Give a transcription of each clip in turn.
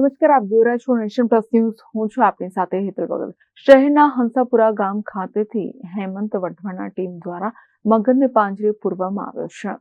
નમસ્કાર, આપ જોઈ રહ્યા છો નેશન પ્લસ ન્યૂઝ. હું છું આપની સાથે હેતલ ભગત. શહેરના હંસાપુરા ગામ ખાતેથી હેમંત વઢવાના ટીમ દ્વારા મગરને પાંજરે પૂરવામાં આવ્યો છે.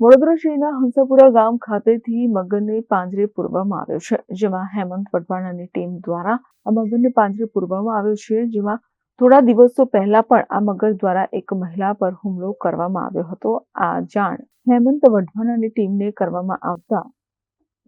વડોદરા શહેરના હંસાપુરા ગામ ખાતેથી મગરને પાંજરે પૂરવામાં આવ્યો છે, જેમાં હેમંત વઢવાણાની ટીમ દ્વારા આ મગરને પાંજરે પૂરવામાં આવ્યો છે, જેમાં થોડા દિવસો પહેલા પણ આ મગર દ્વારા એક મહિલા પર હુમલો કરવામાં આવ્યો હતો. આ જાણ હેમંત વઢવાણાની ટીમને કરવામાં આવતા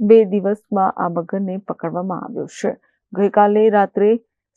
બે દિવસમાં આ મગરને પકડવામાં આવ્યો છે. ગઈકાલે રાત્રે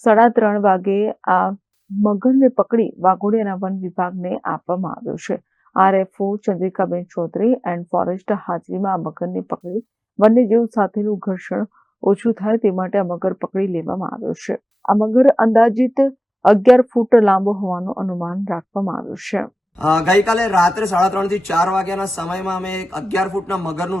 સાડા ત્રણ વાગે આ મગરને પકડી વાઘોડિયાના વન વિભાગને આપવામાં આવ્યો છે. RFO Chandrikaben Chaudhari and forest હાજરીમાં આ મગરને પકડી વન્યજીવ સાથેનું ઘર્ષણ ઓછું થાય તે માટે આ મગર પકડી લેવામાં આવ્યો છે. આ મગર અંદાજિત અગિયાર ફૂટ લાંબો હોવાનું અનુમાન રાખવામાં આવ્યું છે. ગઈકાલે રાત્રે સાડા ત્રણથી ચાર વાગ્યાના સમયમાં અમે એક અગિયાર ફૂટના મગરનું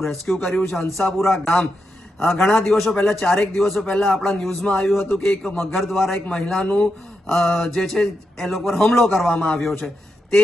રેસ્ક્યુ કર્યું છે. હંસાપુરા ગામ. ઘણા દિવસો પહેલા, ચારેક દિવસો પહેલા આપણા ન્યૂઝમાં આવ્યું હતું કે એક મગર દ્વારા એક મહિલાનું જે છે, એ લોકો હુમલો કરવામાં આવ્યો છે. તે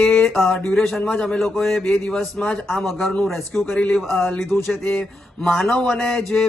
ડ્યુરેશનમાં જ અમે લોકોએ બે દિવસમાં જ આ મગરનું રેસ્ક્યુ કરી લીધું છે. તે માનવ અને જે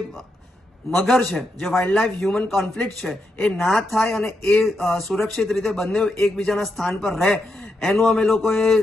મગર છે, જે વાઇલ્ડ લાઈફ હ્યુમન કોન્ફ્લિક્ટ છે, એ ના થાય અને એ સુરક્ષિત રીતે બંને એકબીજાના સ્થાન પર રહે. એનું અમે લોકોએ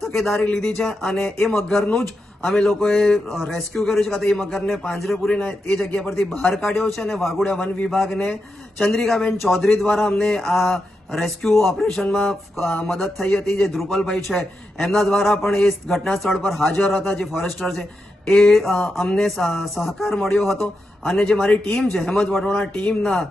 તકેદારી લીધી છે અને એ મગરનું જ અમે લોકોએ રેસ્ક્યુ કર્યું છે. કાં તો એ મગરને પાંજરેપુરીને એ જગ્યા પરથી બહાર કાઢ્યો છે અને વાઘોડિયા વન વિભાગને ચંદ્રિકાબેન ચૌધરી દ્વારા અમને આ રેસ્ક્યુ ઓપરેશનમાં મદદ થઈ હતી, જે ધ્રુપલભાઈ છે. એમના દ્વારા પણ એ ઘટના સ્થળ પર હાજર હતા, જે ફોરેસ્ટર છે. એ અમને સહ- સહકાર મળ્યો હતો અને જે મારી ટીમ છે, હેમંત વડોણા ટીમના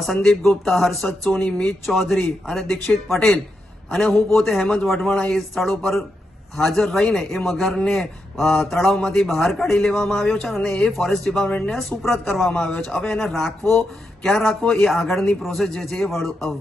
સંદીપ ગુપ્તા, હર્ષદ સોની, મીત ચૌધરી અને દીક્ષિત પટેલ અને હું પોતે હેમંત વઢવાણા એ સ્થળ ઉપર હાજર રહીને એ મગરને તળાવમાંથી બહાર કાઢી લેવામાં આવ્યો છે અને એ ફોરેસ્ટ ડિપાર્ટમેન્ટને સુપ્રત કરવામાં આવ્યો છે. હવે એને રાખવો ક્યાં રાખવો એ આગળની પ્રોસેસ જે છે એ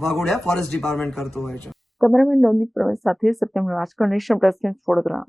વાઘોડિયા ફોરેસ્ટ ડિપાર્ટમેન્ટ કરતું હોય છે. કેમેરામેન નવનીત પ્રવેશ સાથે સત્યમ રાજકર નેશન ન્યૂઝ વડોદરા.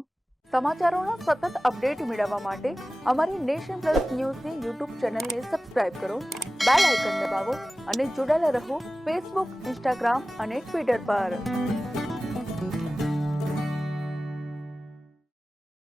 સમાચારોનો સતત અપડેટ મેળવવા માટે અમારી નેશન પ્લસ ન્યૂઝની યુટ્યુબ ચેનલને સબસ્ક્રાઇબ કરો બેલ આઇકન દબાવો અને જોડાયેલા રહો ફેસબુક ઇન્સ્ટાગ્રામ અને ટ્વિટર પર.